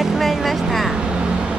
やってまいりました。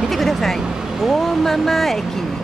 見てください。大間々駅に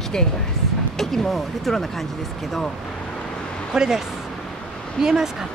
来ています。駅もレトロな感じですけどこれです。見えますか？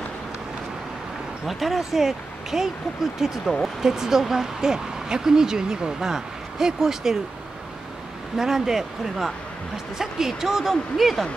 渡良瀬渓谷鉄道。鉄道があって122号が並行してる。並んでこれが走ってさっきちょうど見えたの。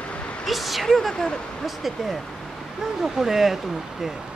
一車両だけ走っててなんだこれ？と思って。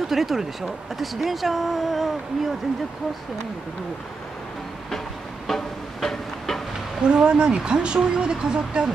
ちょっとレトロでしょ？私電車には全然詳しくないんだけど。これは何？鑑賞用で飾ってある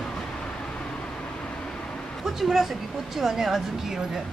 こっち紫こっちはね小豆色で。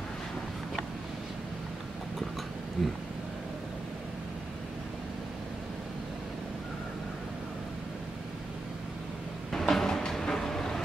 こっからか。うん。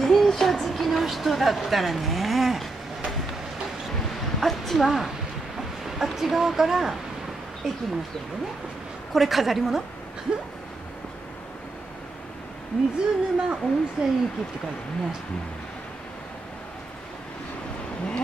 電車好きの人だったらね。あっちはあっち側から駅になってるんだよね。これ飾り物？水沼温泉行きって書いてあるね。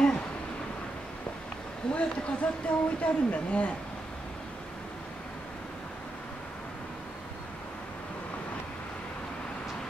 ねえ。こうやって飾って置いてあるんだね。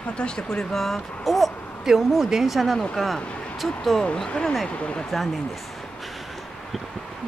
果たしてこれがおっって思う電車なのかちょっとわからないところが残念です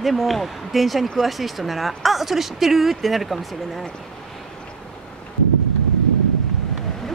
でも電車に詳しい人なら「あそれ知ってる!」ってなるかもしれない。で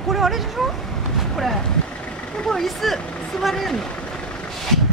これあれでしょ？これ。でこれ椅子。座れるの。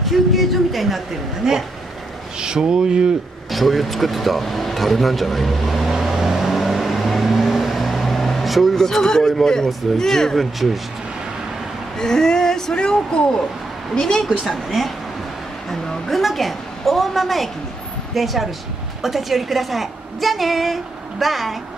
休憩所みたいになってるんだね。醤油。醤油作ってた。樽なんじゃないの？醤油がつく場合もありますね。ね。十分注意して。えー、それをこうリメイクしたんだね。あの県大間々駅に電車あるしお立ち寄りください。じゃあね。バイ。